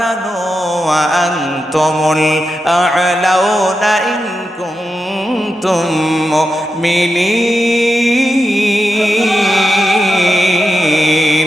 تحزنوا وأنتم الأعلون إن كنتم مؤمنين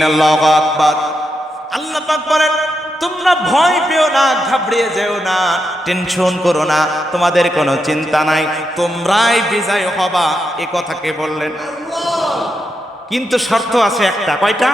الله أكبر আল্লাহ পাক বলেন তোমরা ভয় পেও না ঘাবড়িয়ে যেও না টেনশন করো না তোমাদের কোনো চিন্তা নাই তোমরাই বিজয় হবা এ কথা কে বললেন কিন্তু শর্ত আছে একটা কয়টা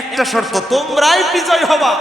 একটা শর্ত তোমরাই বিজয় হবা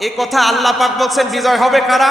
এ কথা আল্লাহ পাক বলছেন, বিজয় হবে কারা?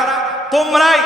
তোমরাই।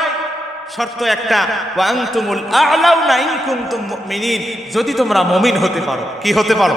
শর্ত একটা ওয়াংতুমুল আ'লাউনা ইন কুনতুম মুমিনিন। যদি তোমরা মুমিন হতে পারো, কি হতে পারো?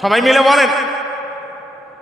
সবাই মিলে বলেন।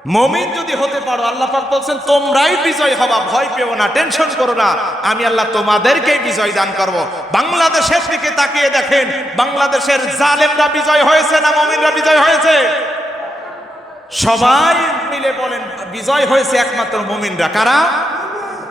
মমিন যদি হতে পারো, আল্লাহ পাক বলছেন, তোমরাই বিজয় হবা, ভয় পেও না, টেনশন করো না। আমি আল্লাহ তোমাদেরকেই বিজয় দান করব। বাংলাদেশের দিকে তাকিয়ে দেখেন, বাংলাদেশের জালেমরা বিজয় হয়েছে না মমিনরা বিজয় হয়েছে? সবাই মিলে বলেন, বিজয় হয়েছে একমাত্র মমিনরা। কারা?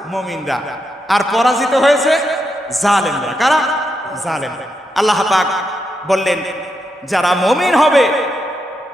মমিনরা। আর পরাজিত হয়েছে জালেমরা। কারা? জালেমরা। আল্লাহ পাক বললেন, যারা মমিন হবে,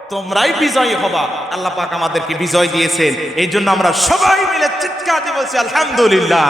তোমরাই বিজয়ী হবা। আল্লাহ পাক আমাদেরকে বিজয় দিয়েছেন। এই জন্য আমরা সবাই মিলে চিৎকার দিয়ে বলছি, আলহামদুলিল্লাহ।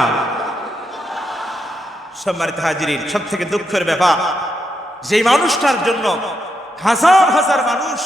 সম্মানিত হাজিরিন সব থেকে দুঃখের ব্যাপার, যেই মানুষটার জন্য হাজার হাজার মানুষ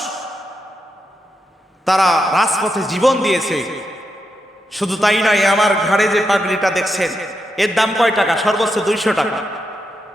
তারা রাজপথে জীবন দিয়েছে। শুধু তাই নয়, আমার ঘাড়ে যে পাগড়িটা দেখছেন, এর দাম কয় টাকা? সর্বোচ্চ দুইশো টাকা।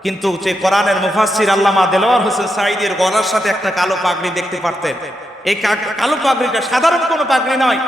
কিন্তু যে কোরআনের মুফাসসির আল্লামা দেলোয়ার হোসেন সাইদের গলার সাথে একটা কালো পাগড়ি দেখতে পারতেন। এই কালো পাগড়িটা সাধারণ কোনো পাগড়ি নয়।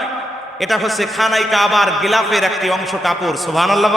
এটা হচ্ছে খানাই কাবার গিলাফের একটি অংশ কাপড়। সুবহান আল্লাহ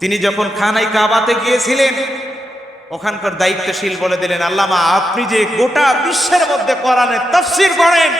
তিনি যখন খানাই কাবাতে গিয়েছিলেন ওখানকার দায়িত্বশীল বলে দিলেন, আল্লামা, আপনি যে গোটা বিশ্বের মধ্যে করানে তফসির করেন,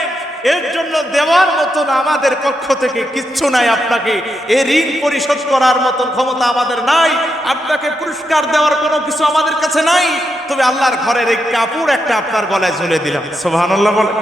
এর জন্য দেওয়ার মতন আমাদের পক্ষ থেকে কিচ্ছু নাই আপনাকে। এ ঋণ পরিশোধ করার মতন ক্ষমতা আমাদের নাই, আপনাকে পুরস্কার দেওয়ার কোনো কিছু আমাদের কাছে নাই। তবে আল্লাহর ঘরের এই কাপড় একটা আপনার গলায় ঝুলে দিলাম। সুবহানাল্লাহ বলে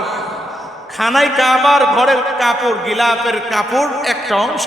খানাই কাবার ঘরের কাপড় গিলাপের কাপড় একটা অংশ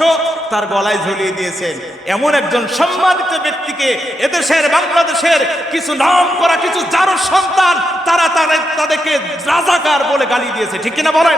তার গলায় ঝুলিয়ে দিয়েছেন। এমন একজন সম্মানিত ব্যক্তিকে এদেশের, বাংলাদেশের কিছু নাম করা, কিছু যারো সন্তান, তারা তাদের, তাদেরকে রাজাকার বলে গালি দিয়েছে। ঠিক কিনা বলেন?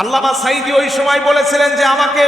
আল্লামা সাইদি ওই সময় বলেছিলেন যে আমাকে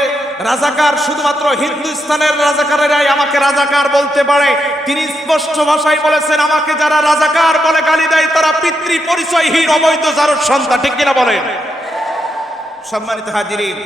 রাজাকার শুধুমাত্র হিন্দুস্তানের রাজাকারেরাই আমাকে রাজাকার বলতে পারে। তিনি স্পষ্ট ভাষায় বলেছেন, আমাকে যারা রাজাকার বলে গালি দেয়, তারা পিতৃ পরিচয়হীন অবৈধ যারোর সন্তান। ঠিক কিনা বলেন? সম্মানিত হাজিরিন,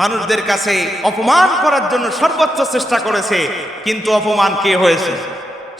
মানুষদের কাছে অপমান করার জন্য সর্বোচ্চ চেষ্টা করেছে, কিন্তু অপমান কে হয়েছে?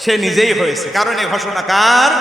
সে নিজেই হয়েছে। কারণ এই ঘোষণা কার?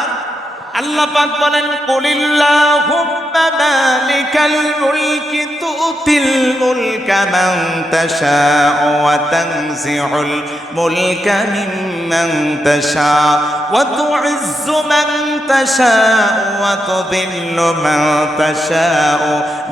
আল্লাহ পাক বলেন কুলিল্লাহুম্মা মালিকাল মুলকি তুতিল মুলকা মান তাশাউ ওয়া তানজিউল মুলকা মিম্মান তাশাউ ওয়া তুইজ্জু মান তাশাউ ওয়া তুযিল্লু মান তাশাউ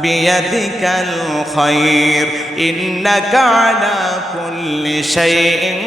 বিয়াদিকাল খায়র ইন্নাকা আলা কুল্লি শাইইন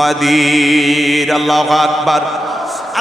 কাদির আল্লাহু আকবার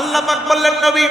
আল্লাহ পাক বললেন, নবী,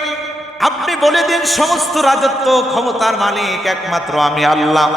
আপনি বলে দিন সমস্ত রাজত্ব ক্ষমতার মালিক একমাত্র আমি আল্লাহ।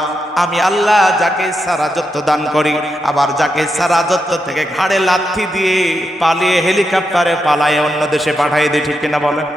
আমি আল্লাহ যাকে রাজত্ব দান করি, আবার যাকে রাজত্ব থেকে ঘাড়ে লাথি দিয়ে পালিয়ে হেলিকপ্টারে পালায়ে অন্য দেশে পাঠিয়ে দিই, ঠিক কিনা বলেন?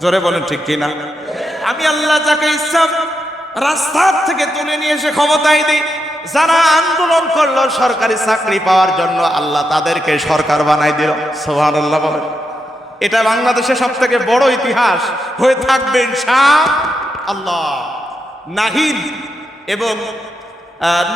জোরে বলেন, ঠিক কিনা? আমি আল্লাহ যাকে ইচ্ছা রাস্তার থেকে তুলে নিয়ে এসে ক্ষমতায় দিই। যারা আন্দোলন করল, সরকারি চাকরি পাওয়ার জন্য আল্লাহ তাদেরকে সরকার বানাই দিল। সোহান আল্লাহ বলেন। এটা বাংলাদেশের সব থেকে বড় ইতিহাস। হয়ে থাকবে শাহ আল্লাহ নাহিদ এবং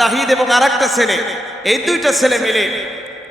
নাহিদ এবং আর একটা ছেলে, এই দুইটা ছেলে মিলে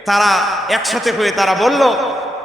তারা একসাথে হয়ে তারা বলল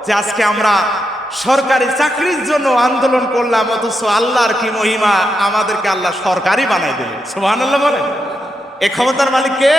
যে আজকে আমরা সরকারি চাকরির জন্য আন্দোলন করলাম, অথচ আল্লাহর কি মহিমা, আমাদেরকে আল্লাহ সরকারি বানাই দিলেন। সুবহান আল্লাহ বলেন। এ ক্ষমতার মালিককে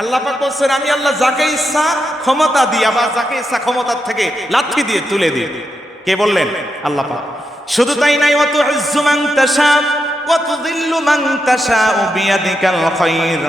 আল্লাহ পাক বলছেন, আমি আল্লাহ যাকে ইচ্ছা ক্ষমতা দিই, আবার যাকে ইচ্ছা ক্ষমতার থেকে লাঠি দিয়ে তুলে দিই। কে বললেন? আল্লাহ শুধু তাই নাই অত মান তাশা কত দিল্লু মান তাশা ও বিয়াদিকাল খায়র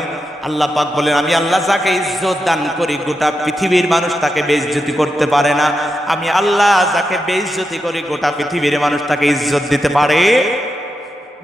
আল্লাহ পাক বলেন আমি আল্লাহ যাকে ইজ্জত দান করি, গোটা পৃথিবীর মানুষ তাকে বেইজ্জতি করতে পারে না। আমি আল্লাহ যাকে বেইজ্জতি করি, গোটা পৃথিবীর মানুষ তাকে ইজ্জত দিতে পারে।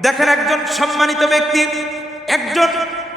দেখেন একজন সম্মানিত ব্যক্তি, একজন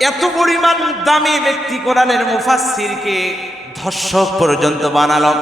এত পরিমাণ দামি ব্যক্তি কোরআনের মুফাসসিরকে ধর্ষক পর্যন্ত বানালো।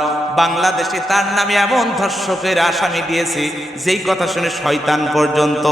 বাংলাদেশে তার নামে এমন ধর্ষকের আসামি দিয়েছে, যেই কথা শুনে শয়তান পর্যন্ত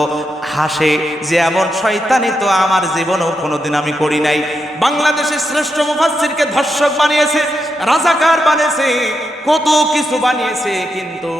হাসে যে এমন শয়তানি তো আমার জীবনেও কোনোদিন আমি করি নাই। বাংলাদেশের শ্রেষ্ঠ মুফাসসিরকে ধর্ষক বানিয়েছে, রাজাকার বানিয়েছে কত কিছু বানিয়েছে, কিন্তু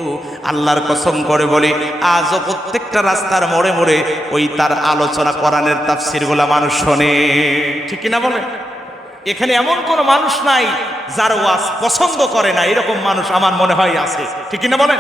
আল্লাহর কসম করে বলে, আজও প্রত্যেকটা রাস্তার মোড়ে মোড়ে ওই তার আলোচনা, কোরআনের তাফসিরগুলা মানুষ শোনে। ঠিক কিনা বলে এখানে এমন কোনো মানুষ নাই যার ওয়াজ পছন্দ করে না, এরকম মানুষ আমার মনে হয় আছে। ঠিক কিনা বলেন?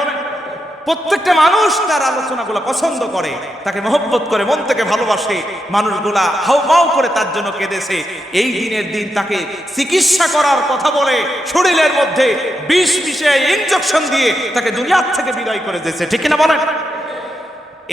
প্রত্যেকটা মানুষ তার আলোচনাগুলো পছন্দ করে, তাকে মহব্বত করে, মন থেকে ভালোবাসে। মানুষগুলা হাউমাউ করে তার জন্য কেঁদেছে। এই দিনের দিন তাকে চিকিৎসা করার কথা বলে শরীরের মধ্যে বিষ বিষে ইনজেকশন দিয়ে তাকে দুনিয়ার থেকে বিদায় করে দিয়েছে। ঠিক না বলেন?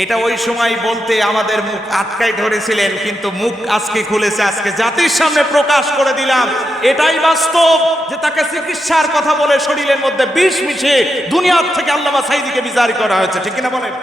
এটা ওই সময় বলতে আমাদের মুখ আটকাই ধরেছিলেন, কিন্তু মুখ আজকে খুলেছে, আজকে জাতির সামনে প্রকাশ করে দিলাম। এটাই বাস্তব যে তাকে চিকিৎসার কথা বলে শরীরের মধ্যে বিষ মিশে দুনিয়ার থেকে আল্লামা সাইদিকে বিচার করা হয়েছে, ঠিক কিনা বলেন?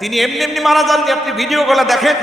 তিনি এমনি এমনি মারা যাননি, আপনি ভিডিওগুলো দেখেন।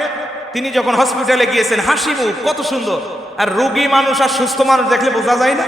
তিনি যখন হসপিটালে গিয়েছেন, হাসি মুখ, কত সুন্দর। আর রোগী মানুষ আর সুস্থ মানুষ দেখলে বোঝা যায় না?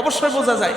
অবশ্যই বোঝা যায়।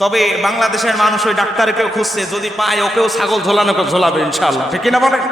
তবে বাংলাদেশের মানুষ ওই ডাক্তারকেও খুঁজছে, যদি পায় ওকেও ছাগল ঝোলানো ঝোলাবে ইনশাল্লাহ ঠিক না বলেন?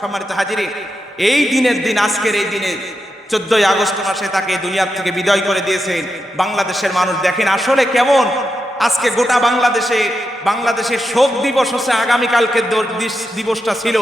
সম্মানিত হাজিরি এই দিনের দিন, আজকের এই দিনে চোদ্দই আগস্ট মাসে তাকে দুনিয়ার থেকে বিদায় করে দিয়েছেন। বাংলাদেশের মানুষ দেখেন আসলে কেমন আজকে গোটা বাংলাদেশে, বাংলাদেশের শোক দিবস হচ্ছে আগামীকালকে দিবসটা ছিল।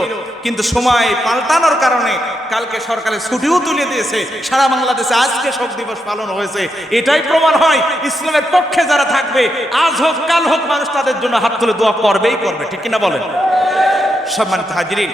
কিন্তু সময় পাল্টানোর কারণে কালকে সরকারের ছুটিও তুলে দিয়েছে। সারা বাংলাদেশে আজকে শোক দিবস পালন হয়েছে। এটাই প্রমাণ হয়, ইসলামের পক্ষে যারা থাকবে, আজ হোক, কাল হোক, মানুষ তাদের জন্য হাত তুলে দোয়া করবেই করবে। ঠিক কিনা বলেন? সম্মানিত হাজিরিন,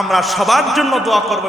আমরা সবার জন্য দোয়া করব